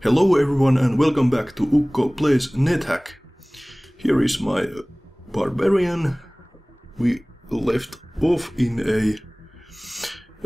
Hello everyone and welcome back to Ukko Plays NetHack. Here is my barbarian. We left off in a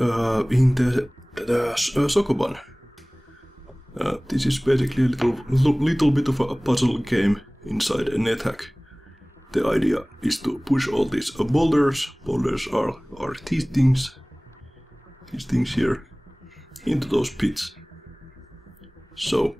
uh, in the, the uh, Sokoban. Uh, this is basically a little, little bit of a puzzle game inside a NetHack. The idea is to push all these boulders, boulders are, are these things, these things here, into those pits. So,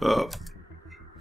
uh,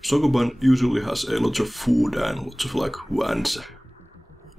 Sokoban usually has a lot of food and lots of like wands,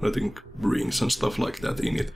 I think rings and stuff like that in it.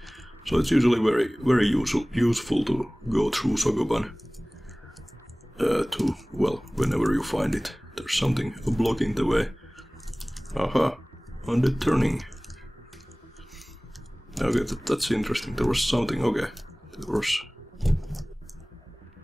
So it's usually very very useful useful to go through Sokoban. Uh, to well, whenever you find it, there's something blocking the way. Aha, on the turning. Okay, that, that's interesting. There was something. Okay, there was.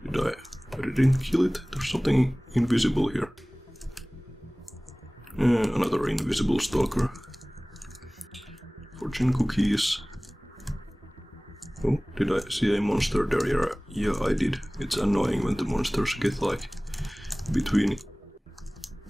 Did I? I didn't kill it. There's something invisible here. Uh, another invisible stalker. Fortune cookies. Oh, did I see a monster there? Yeah, yeah, I did. It's annoying when the monsters get like between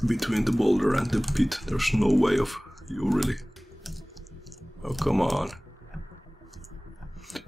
between the boulder and the pit. There's no way of you really. Oh, come on.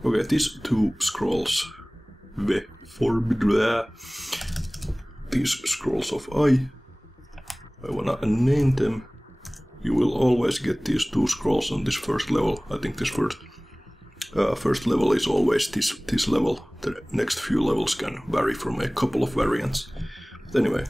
Okay, these two scrolls. Forbidden. These scrolls of I. I wanna name them. You will always get these two scrolls on this first level. I think this first uh, first level is always this this level. The next few levels can vary from a couple of variants. But anyway,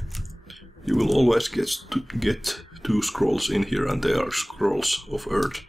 you will always get to get two scrolls in here, and they are scrolls of earth,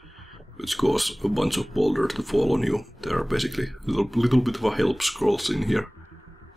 which cause a bunch of boulders to fall on you. They are basically a little, little bit of a help scrolls in here,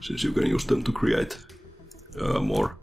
since you can use them to create uh, more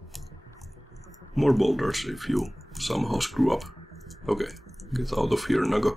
more boulders if you somehow screw up. Okay, get out of here, Naga.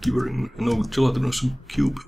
Givering no gelatinous cube.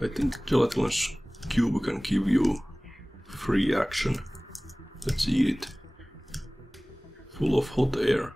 I think gelatinous cube can give you free action. Let's eat it. Full of hot air.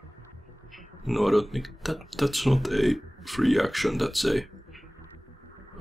No, I don't think that that's not a free action. That's a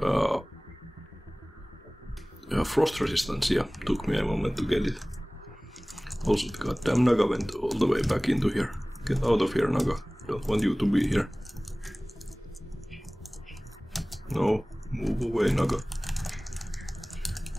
uh, uh, frost resistance. Yeah, took me a moment to get it. Also, the goddamn Naga went all the way back into here. Get out of here, Naga. Don't want you to be here. No, move away, Naga.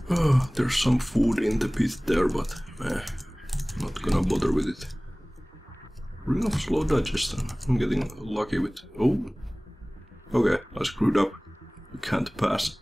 Oh, there's some food in the pit there, but eh, not gonna bother with it. Ring of slow digestion. I'm getting lucky with. Oh, okay, I screwed up. You can't pass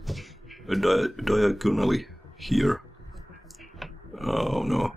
di diagonally here. Oh no.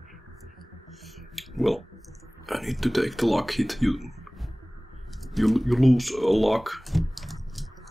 Well, I need to take the luck hit. You you you lose a luck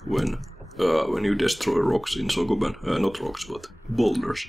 when uh, when you destroy rocks in Sokoban. Uh, not rocks, but boulders.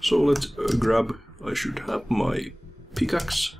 So let's uh, grab. I should have my pickaxe.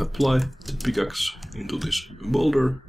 Apply the pickaxe into this boulder.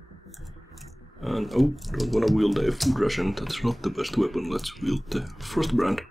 And oh, don't wanna wield a food ration. That's not the best weapon. Let's wield the Frostbrand.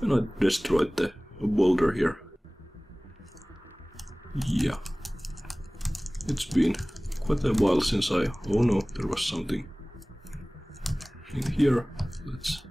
And I destroyed the boulder here. Yeah. It's been quite a while since I... Oh no, there was something in here. Let's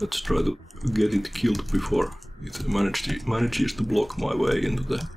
let's try to get it killed before it manages manages to block my way into the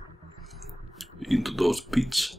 into those pits.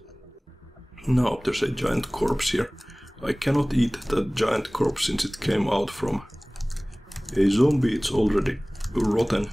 Now there's a giant corpse here. I cannot eat that giant corpse since it came out from a zombie. It's already rotten.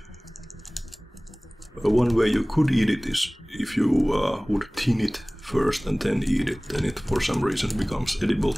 Uh, one way you could eat it is if you uh, would tin it first and then eat it, then it for some reason becomes edible.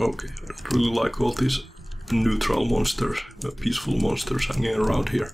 Okay, I don't really like all these neutral monsters, uh, peaceful monsters hanging around here.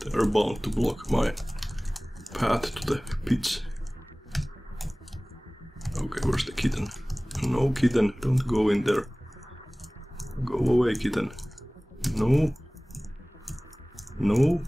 They are bound to block my path to the pits. Okay, where's the kitten? No, kitten, don't go in there. Go away, kitten. No. No.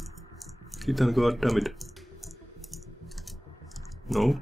Kitten, god damn it. No.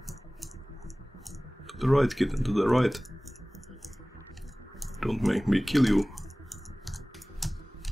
To the right, kitten, to the right. Don't make me kill you.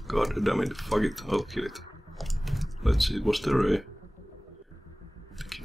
God damn it, fuck it, I'll kill it. Let's see, was there a...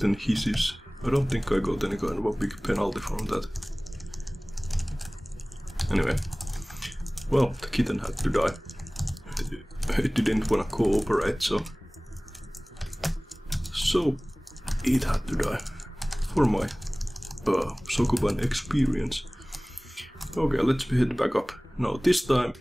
Hisses. I don't think I got any kind of a big penalty from that. Anyway. Well, the kitten had to die. it didn't wanna cooperate, so so it had to die for my uh, Sokoban experience. Okay, let's head back up. Now this time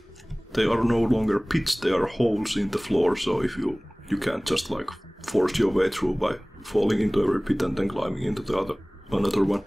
they are no longer pits, they are holes in the floor, so if you you can't just like force your way through by falling into every pit and then climbing into the other another one.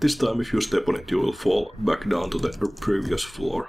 This time if you step on it you will fall back down to the previous floor.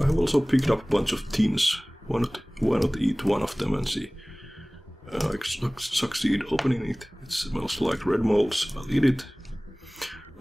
I have also picked up a bunch of tins. Why not, why not eat one of them and see? Uh, I succeed opening it. It smells like red molds. I'll eat it.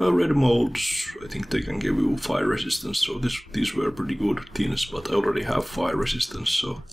Uh, red molds, I think they can give you fire resistance, so this, these were pretty good tins, but I already have fire resistance, so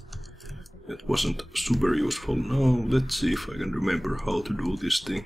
it wasn't super useful. Now, let's see if I can remember how to do this thing.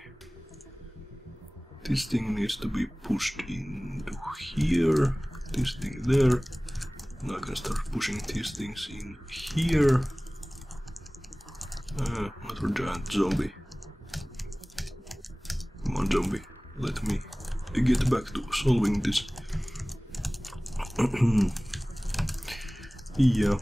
This thing needs to be pushed into here, this thing there. Now I can start pushing these things in here. Uh, another giant zombie. Come on, zombie, let me get back to solving this. yeah,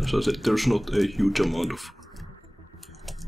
as I said, there's not a huge amount of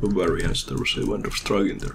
variance. There was a kind of strike in there.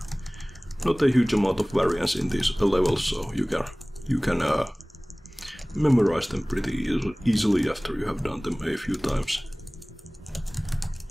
Not a huge amount of variance in these levels, so you can you can uh, memorize them pretty e easily after you have done them a few times.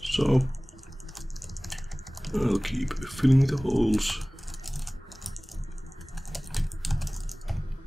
So I'll keep filling the holes.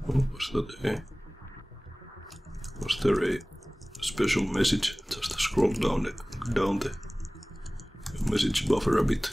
Oh, was that a... Was there a special message? Just scroll down the, down the message buffer a bit.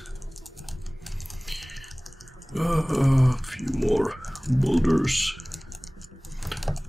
Uh, a few more boulders.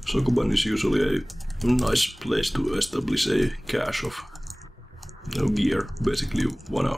Sokoban is usually a nice place to establish a cache of no gear. Basically, you wanna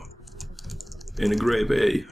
engrave a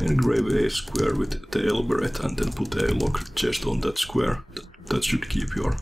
engrave a in grave A square with the Elbereth and then put a locked chest on that square. That should keep your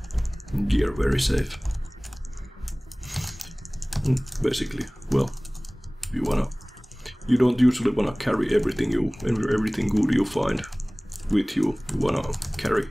gear very safe. Basically, well, you wanna you don't usually wanna carry everything you everything good you find with you. You wanna carry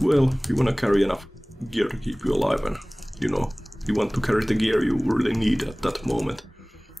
well, you wanna carry enough gear to keep you alive and you know you want to carry the gear you really need at that moment.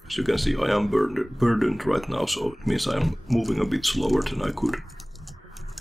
As you can see, I am burdened, burdened right now, so it means I am moving a bit slower than I could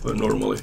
uh, normally.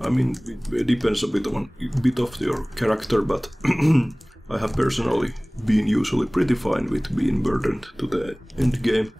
I mean, it depends a bit on a bit of your character, but I have personally been usually pretty fine with being burdened to the end game.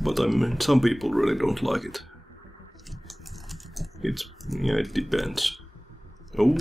But I mean, some people really don't like it. It's yeah, it depends. Oh,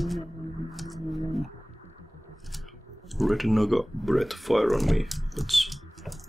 Red Naga breath fire on me. Let's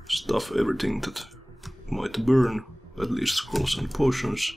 stuff everything that might burn, at least scrolls and potions,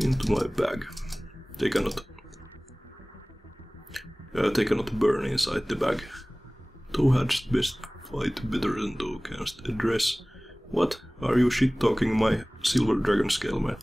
into my bag. They cannot uh, they cannot burn inside the bag. Two heads best fight better than two canst address. What? Are you shit talking my silver dragon scale mail?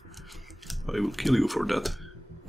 I will kill you for that.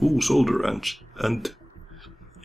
Ooh, soldier ants and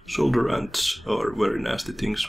soldier ants are very nasty things.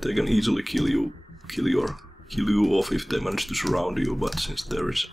They can easily kill you kill your kill you off if they manage to surround you, but since there is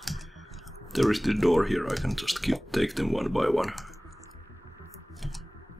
there is the door here, I can just keep, take them one by one.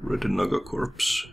Red Naga corpse.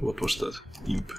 what was that? Imp.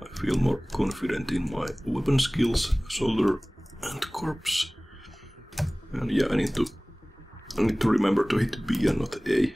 I feel more confident in my weapon skills, soldier ant corpse. And yeah, I need to I need to remember to hit B and not A.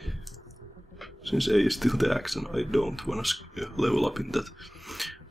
Since A is still the and I don't wanna uh, level up in that.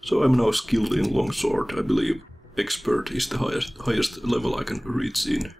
So I'm now skilled in longsword, I believe. Expert is the highest highest level I can reach in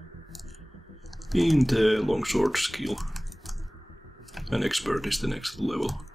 in the longsword skill. And expert is the next level.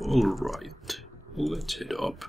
Alright, let's head up.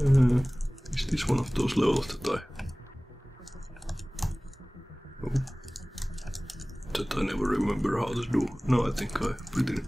Uh, is this one of those levels that I... Oh. That I never remember how to do. No, I think I pretty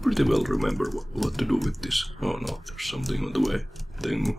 pretty well remember what, what to do with this. Oh no, there's something on the way. Then,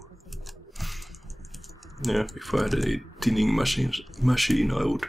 yeah, if I had a tinning machines, machine, I would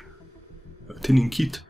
a tinning kit.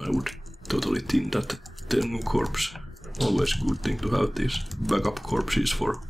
I would totally tin that Tengu corpse. Always good thing to have these backup corpses for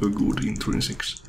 a good intrinsics.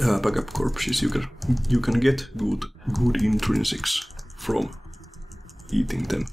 Uh, backup corpses you can you can get good good intrinsics from eating them.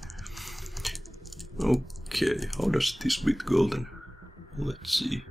Okay, how does this bit go then? Let's see.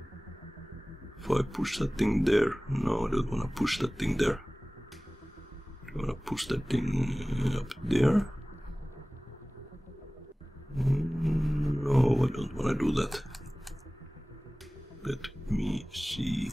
If I push that thing there, no, I don't want to push that thing there. I want to push that thing up there. Mm, no, I don't want to do that. Let me see.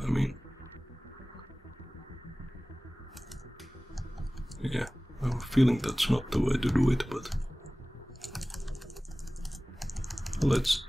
I mean, yeah, I have a feeling that's not the way to do it, but let's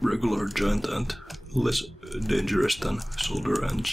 regular giant ant, less dangerous than soldier and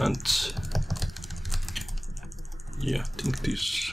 Ants. Yeah, I think this.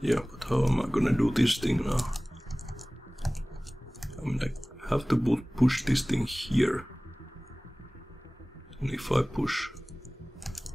Yeah, but how am I gonna do this thing now? I mean, I have to push this thing here. And if I push,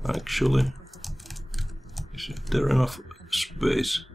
actually, is there enough space?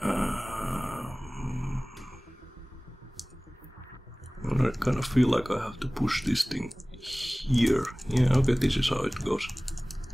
Um, I kind of feel like I have to push this thing here. Yeah, okay, this is how it goes.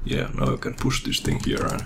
Yeah, now I can push this thing here and,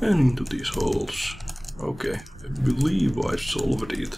and into these holes. Okay, I believe I solved it.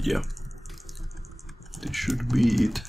Yeah. This should be it.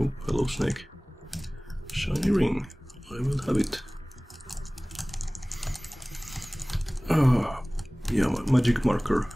Oh, hello snake. Shiny ring. I will have it. Ah, yeah, magic marker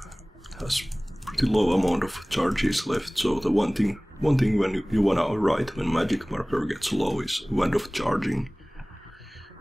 has pretty low amount of charges left, so the one thing one thing when you, you wanna write when magic marker gets low is wand of charging.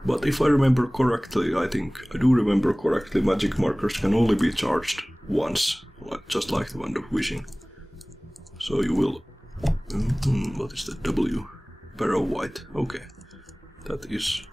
But if I remember correctly, I think I do remember correctly, magic markers can only be charged once, like, just like the wand of wishing. So you will... Mm, what is that? W? Barrow wight. Okay. That is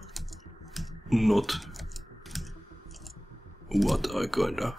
not what I kinda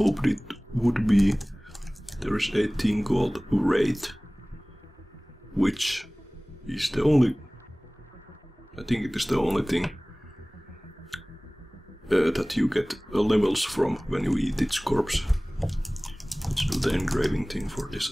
hoped it would be. There is a thing called Wraith, which is the only. I think it is the only thing uh, that you get uh, levels from when you eat its corpse. Let's do the engraving thing for this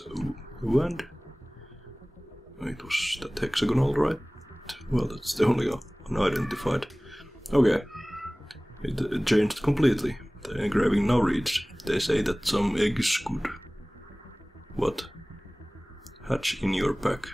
wand. It was that hexagonal, right? Well, that's the only unidentified. Okay, it changed completely. The engraving now reads, they say that some eggs could... What? Hatch in your pack.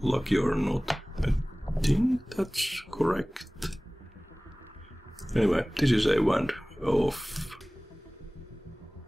Lucky or not. I think that's correct. Anyway, this is a wand of...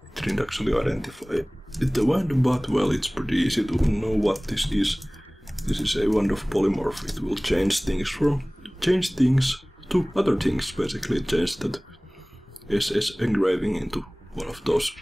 It didn't actually identify it the wand, but well, it's pretty easy to know what this is. This is a wand of polymorph. It will change things from... change things to other things, basically change that SS engraving into one of those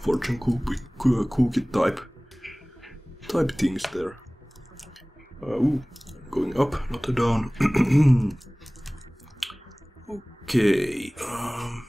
fortune cookie, cookie type type things there. Uh, ooh, going up, not down. okay, um,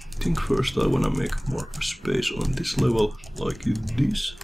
I think first I wanna make more space on this level, like this.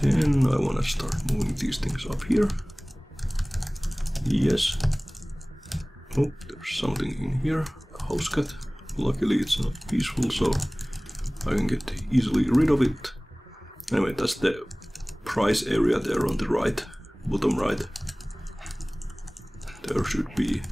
Then I wanna start moving these things up here. Yes. Oh, there's something in here. A house cat. Luckily it's not peaceful, so I can get easily rid of it. Anyway, that's the price area there on the right, bottom right. There should be...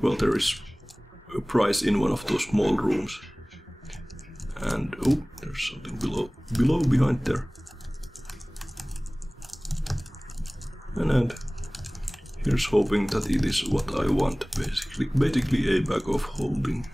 Well, there is a price in one of those small rooms. And, oh, there's something below, below behind there. And, and Here's hoping that it is what I want, basically. Basically a bag of holding.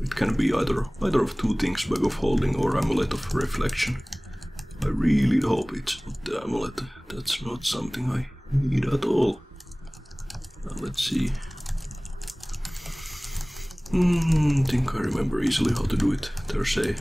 It can be either either of two things, bag of holding or amulet of reflection. I really hope it's not the amulet. That's not something I need at all. Now let's see. Hmm, think I remember easily how to do it. There's a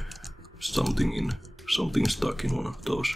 something in something stuck in one of those.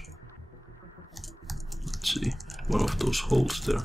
Let's see one of those holes there.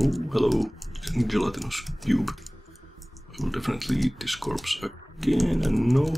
Oh, hello, gelatinous cube. I will definitely eat this corpse again, and no,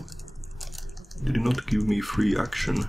did not give me free action.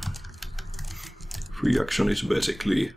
Free action is basically,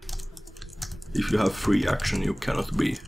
if you have free action you cannot be,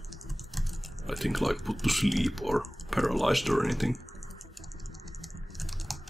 I think like put to sleep or paralyzed or anything.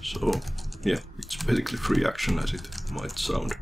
So, yeah, it's basically free action as it might sound.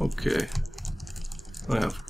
Okay, I have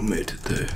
made the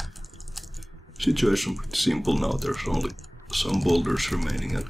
situation pretty simple now. There's only some boulders remaining and,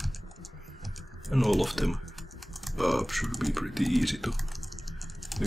and all of them uh, should be pretty easy to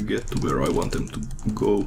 get to where I want them to go.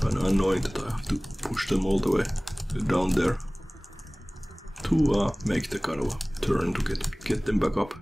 Kinda annoying that I have to push them all the way down there to uh, make the kind of turn to get get them back up.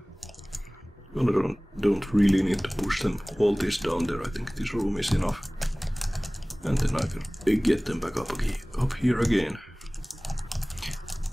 Well, I don't, don't really need to push them all this down there. I think this room is enough. And then I can get them back up, again, up here again.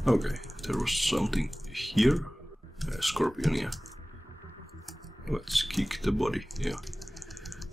Okay, there was something here. Uh, a scorpion, yeah. Let's kick the body, yeah.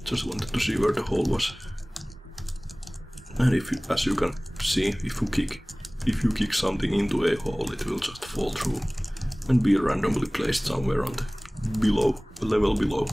Just wanted to see where the hole was. And if you, as you can see, if you kick if you kick something into a hole, it will just fall through and be randomly placed somewhere on the below level below.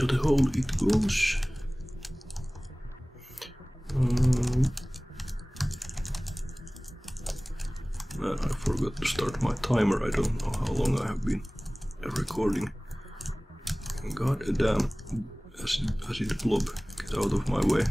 Into the hole it goes. Um, I forgot to start my timer. I don't know how long I have been recording. God damn, acid, acid blob, get out of my way.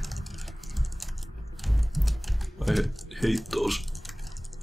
I hate those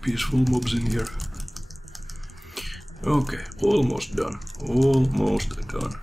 peaceful mobs in here. Okay, almost done. Almost done.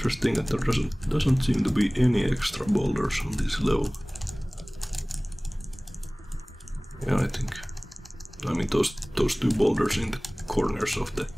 Interesting that there doesn't doesn't seem to be any extra boulders on this level. Yeah, I think. I mean those those two boulders in the corners of the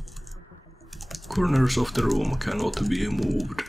corners of the room cannot be moved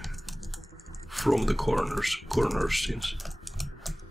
from the corners corners since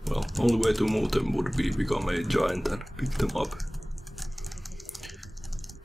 well, only way to move them would be become a giant and pick them up.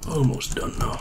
Almost done now.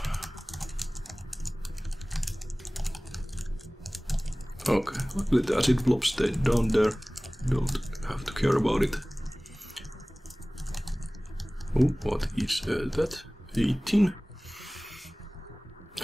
Okay, luckily the acid blob stayed down there. Don't have to care about it. Oh, what is uh, that? 18?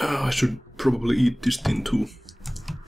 Ah, I should probably eat this thing too.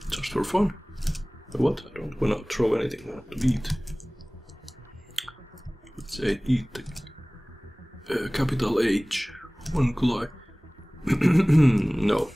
Just for fun. What? I don't wanna throw anything, to eat say eat uh, capital H. One could no.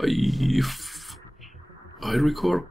I, I recall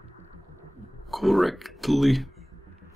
correctly,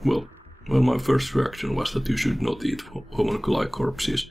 well, well, my first reaction was that you should not eat homunculi corpses.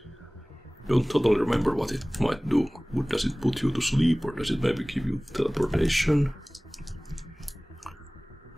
Don't totally remember what it might do. Does it put you to sleep or does it maybe give you teleportation?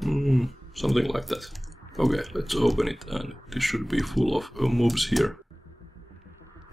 Mm, something like that. Okay, let's open it and this should be full of uh, here.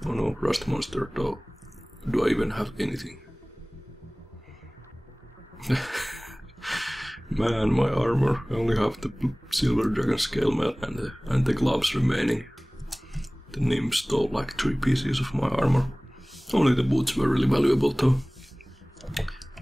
Oh no, rust monster though. Do I even have anything? Man, my armor. I only have the silver dragon scale mail and the, and the gloves remaining. The nymph stole like three pieces of my armor. Only the boots were really valuable though.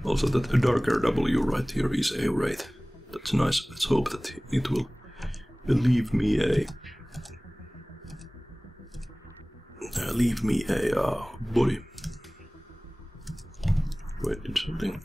Also that a darker W right here is a wraith. That's nice. Let's hope that it will leave me a uh, leave me a uh, body. Wait, did something?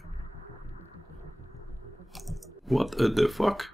What the fuck?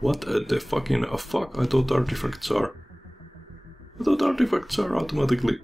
What the fucking uh, fuck? I thought artifacts are. I thought artifacts are automatically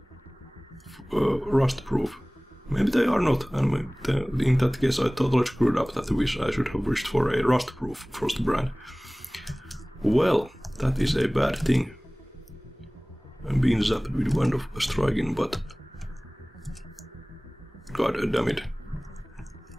uh, rust proof. Maybe they are not, and in that case I totally screwed up that wish I should have wished for a rust-proof Frostbrand. Well, that is a bad thing. I'm being zapped with one of Striking, but... God damn it.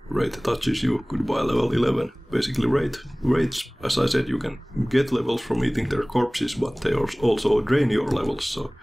Wraith touches you, goodbye level 11. Basically Wraith, Wraiths, as I said, you can get levels from eating their corpses, but they also drain your levels, so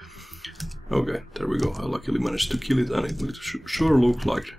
Okay, there we go. I luckily managed to kill it and it sure looked like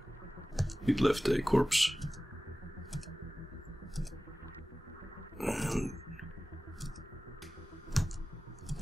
it left a corpse. And,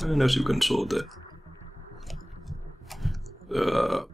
and as you can saw the uh,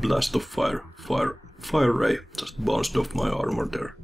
blast of fire, fire, fire ray just bounced off my armor there.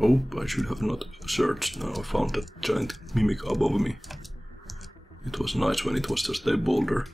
Oh, I should have not searched. Now I found that giant mimic above me. It was nice when it was just a boulder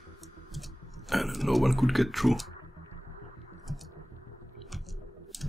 and no one could get through.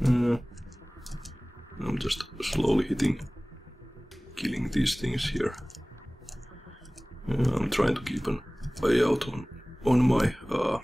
Uh, I'm just slowly hitting killing these things here. I'm trying to keep an eye out on, on my uh,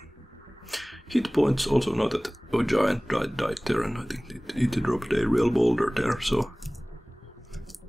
hit points. Also now that a giant died, died there and I think it, it dropped a real boulder there, so...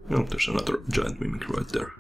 No, there's another giant mimic right there.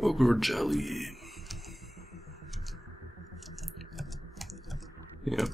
Ochre jelly. Yeah,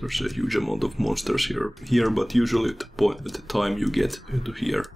there's a huge amount of monsters here, here, but usually at the point at the time you get to here,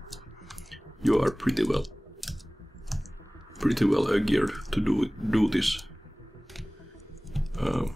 you are pretty well, pretty well uh, geared to do do this. Um,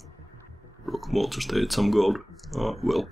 rock mole just ate some gold. Uh, well,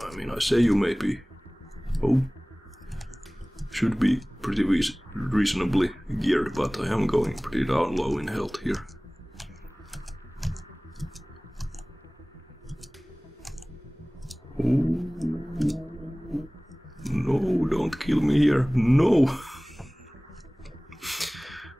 I mean, I say you may be. Oh, should be pretty reasonably geared, but I am going pretty down low in health here. No, don't kill me here. No!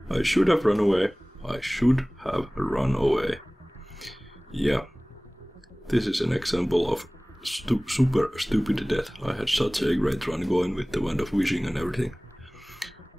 I should have run away. I should have run away. Yeah. This is an example of stu super stupid death. I had such a great run going with the Wand of Wishing and everything.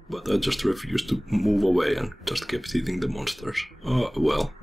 But I just refused to move away and just kept hitting the monsters. Oh, well.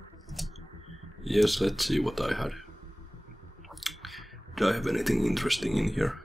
Yes, let's see what I had. Do I have anything interesting in here?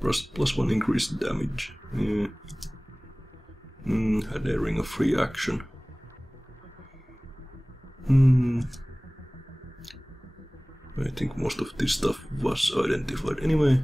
Plus, plus one increased damage. Mm. Mm, had a ring of free action. Hmm. I think most of this stuff was identified anyway.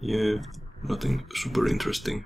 Yeah, nothing super interesting.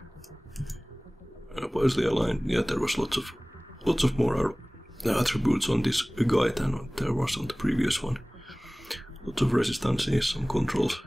Uh, wisely aligned. Yeah, there was lots of lots of more attributes on this guy than there was on the previous one. Lots of resistances, some controls.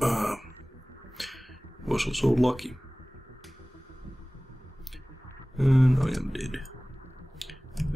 Uh, was also lucky. And I am dead.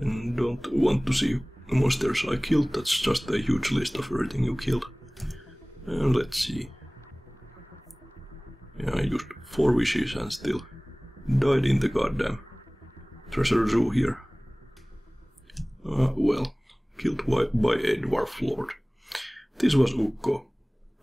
And don't want to see monsters I killed, that's just a huge list of everything you killed. And let's see. Yeah, I used four wishes and still died in the goddamn treasure zoo here. Uh, well, killed by a dwarf lord. This was Ukko.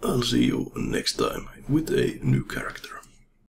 I'll see you next time with a new character.